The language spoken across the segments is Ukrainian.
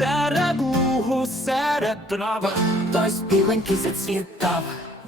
серед лугу, серед трава, Хтось біленький зацвітав,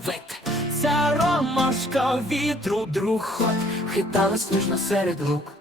вит, ця ромашка вітру друг ход. хиталась ніжно серед лук.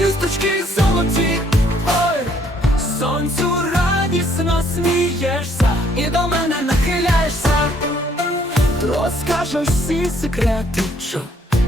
Лісточки золоті, ой, сонцю радісно смієшся і до мене нахиляєшся. Розкажеш всі секрети, Що?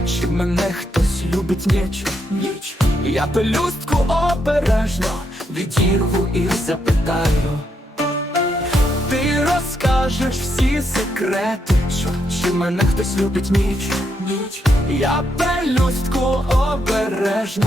чи мене хтось любить ніч, ніч. Я пелюстку обережно Відірву і запитаю, Ти розкажеш всі секрети, що чи мене хтось любить ніч, ніч. Я пелюстку обережно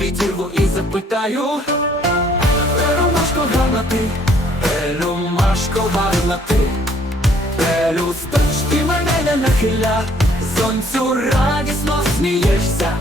відірву і запитаю. Ромашко гарна ти, Ромашко гарна ти, Пелюсточки мене нахиля, сонцю радісно смієшся,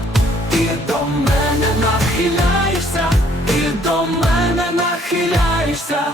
ти до мене нахиляєшся, ти до мене нахиляєшся.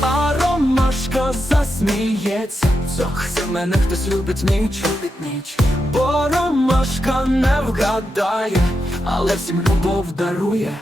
А ромашка засміється, Зох, за мене хтось любить ніч, любить ніч. Бо ромашка не вгадає, але всім любов дарує.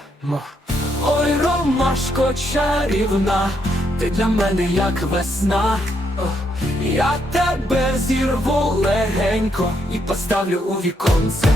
Ой, ромашко чарівна, ти для мене як весна. Я тебе зірву легенько і поставлю у віконце.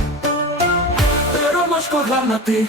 Ромашко гарна ти,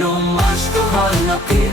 Ромашко гарна ти.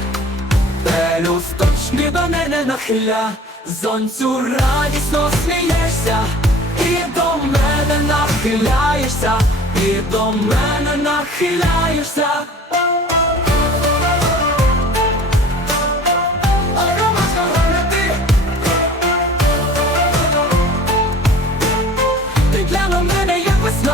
Пелюсточки до мене нахиля, зонцю радісно смієшся, і до мене нахиляєшся, і до мене нахиляєшся.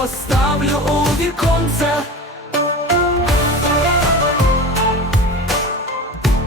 поставлю у віконце.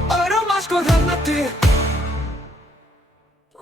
Ой, ромашко, гранати